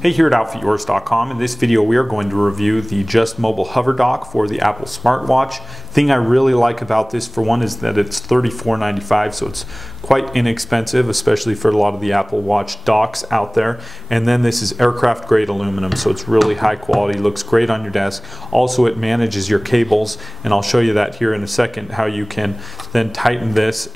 Hey, here at OutfitYours.com. In this video, we are going to review the Just Mobile Hover Dock for the Apple smartwatch. Thing I really like about this, for one, is that it's $34.95, so it's quite inexpensive, especially for a lot of the Apple Watch docks out there. And then this is aircraft grade aluminum, so it's really high quality, looks great on your desk. Also, it manages your cables, and I'll show you that here in a second, how you can then tighten this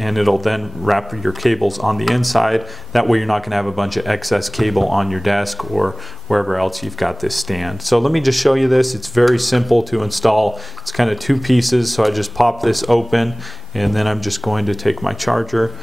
and it'll then wrap your cables on the inside. That way you're not gonna have a bunch of excess cable on your desk or wherever else you've got this stand. So let me just show you this. It's very simple to install. It's kind of two pieces. So I just pop this open and then I'm just going to take my charger,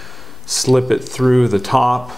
slip it through the top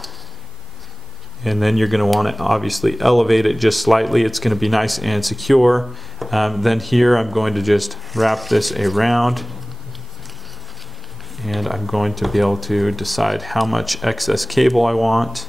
and then you're going to want to obviously elevate it just slightly. It's going to be nice and secure. Um, then here I'm going to just wrap this around and I'm going to be able to decide how much excess cable I want.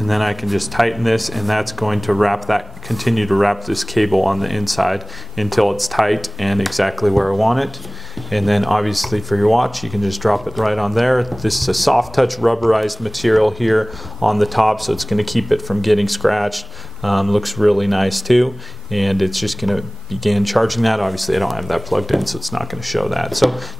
And then I can just tighten this and that's going to wrap that continue to wrap this cable on the inside until it's tight and exactly where I want it. And then obviously for your watch you can just drop it right on there. This is a soft touch rubberized material here on the top so it's going to keep it from getting scratched. Um, looks really nice too. And it's just going to begin charging that. Obviously I don't have that plugged in so it's not going to show that. So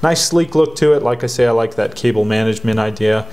nice sleek look to it. Like I say I like that cable management idea.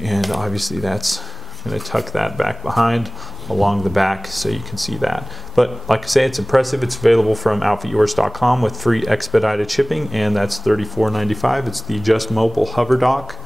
And obviously that's going to tuck that back behind along the back so you can see that. But like I say, it's impressive. It's available from outfityours.com with free expedited shipping, and that's $34.95. It's the Just Mobile Hover Dock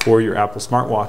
for your Apple smartwatch.